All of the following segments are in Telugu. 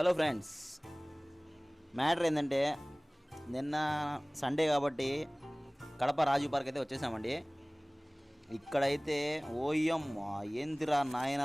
హలో ఫ్రెండ్స్ మ్యాటర్ ఏంటంటే నిన్న సండే కాబట్టి కడప రాజు పార్క్ అయితే వచ్చేసామండి. ఇక్కడైతే ఓయమ్మ ఏందిరా నాయన?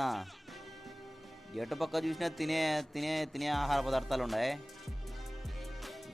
ఎటుపక్క చూసినా తినే తినే తినే ఆహార పదార్థాలు ఉన్నాయి.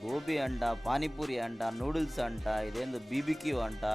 గోబీ అంట పానీపూరి అంట నూడిల్స్ అంట ఇదేందో బీబీక్యూ అంట.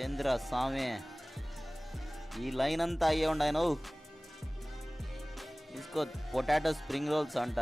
ఏందిరా సామే? ఈ లైన్ అంతా అయ్యే ఉండాయను తీసుకో పొటాటో స్ప్రింగ్ రోల్స్ అంట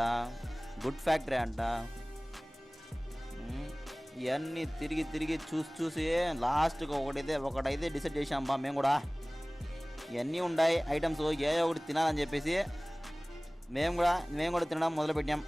గుడ్ ఫ్యాక్టరీ అంట. ఇవన్నీ తిరిగి తిరిగి చూసి చూసి లాస్ట్కి ఒకటైతే ఒకటైతే డిసైడ్ చేసాం బా మేము కూడా. ఇవన్నీ ఉన్నాయి ఐటమ్స్ ఏ ఒకటి తినాలని చెప్పేసి మేము కూడా మేము కూడా తినడం మొదలుపెట్టాం.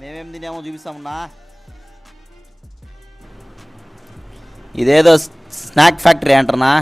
మేమేం తినామో చూపిస్తామన్నా ఇదేదో స్నాక్ ఫ్యాక్టరీ అంటారనా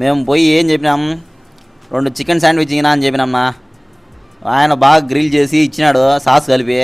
మేము పోయి ఏం చెప్పినాం? రెండు చికెన్ శాండ్విచ్ ఇగినా అని చెప్పినమ్మా. ఆయన బాగా గ్రిల్ చేసి ఇచ్చినాడు సాస్ కలిపి.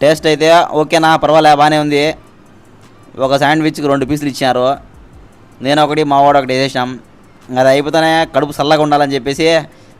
టేస్ట్ అయితే ఓకేనా పర్వాలే బాగానే ఉంది. ఒక శాండ్విచ్కి రెండు పీసులు ఇచ్చినారు. నేను ఒకటి మా వాడు ఒకటి వేసేసాం అది అయిపోతేనే కడుపు చల్లగా ఉండాలని చెప్పేసి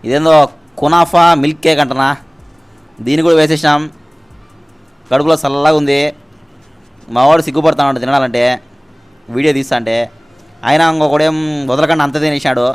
ఇదేందో కునాఫా మిల్క్ కేక్ అంటనా? దీన్ని కూడా వేసేసాం కడుపులో చల్లగా ఉంది. మా వాడు సిగ్గుపడతా ఉంటాడు తినాలంటే వీడియో తీస్తా అంటే. ఆయన ఇంకొకడేం వదలకుండా అంత తినేసాడు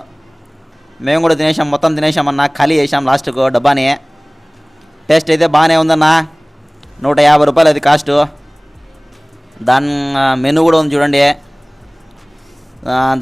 మేము కూడా తినేసాం మొత్తం తినేసామన్నా ఖాళీ చేసాం లాస్ట్కు డబ్బాని. టేస్ట్ అయితే బాగానే ఉందన్నా. నూట యాభై రూపాయలు అది కాస్ట్. దాని మెనూ కూడా ఉంది చూడండి.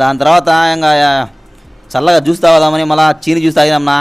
దాని తర్వాత ఇంకా చల్లగా జ్యూస్ తాగుదామని మళ్ళీ చీని జ్యూస్ తాగిదామన్నా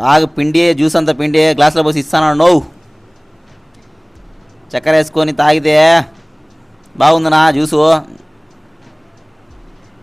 బాగా పిండి జ్యూస్ అంతా పిండి గ్లాసులో పోసి ఇస్తాను నవ్వు చక్కెర వేసుకొని తాగితే బాగుందనా జ్యూసు.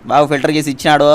బాగా ఫిల్టర్ చేసి ఇచ్చినాడు.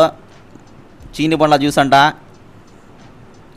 చీని పండ్ల జ్యూస్ అంట.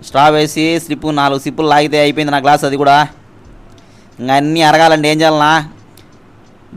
స్ట్రా వేసి స్లిప్ నాలుగు సిప్పులు లాగితే అయిపోయింది నా గ్లాస్ అది కూడా. ఇంకా అన్నీ అరగాలండి ఏం చేయాలన్నా?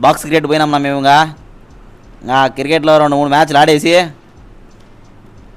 బాక్స్ క్రికెట్ పోయినాం మేము ఇంకా. ఇంకా క్రికెట్లో రెండు మూడు మ్యాచ్లు ఆడేసి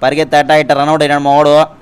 పరిగెత్తి అట్ట ఇట్ట రన్అట్ అయినాడు మోడు వాడు.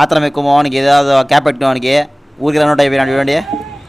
ఆత్రం ఎక్కువ మావానికి ఏదో క్యాప్ పెట్టుకోవడానికి. ఊరికి రన్అట్ అయిపోయినాడు చూడండి.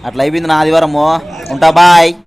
అట్లా అయిపోయింది నా ఆదివారము. ఉంటా బాయ్.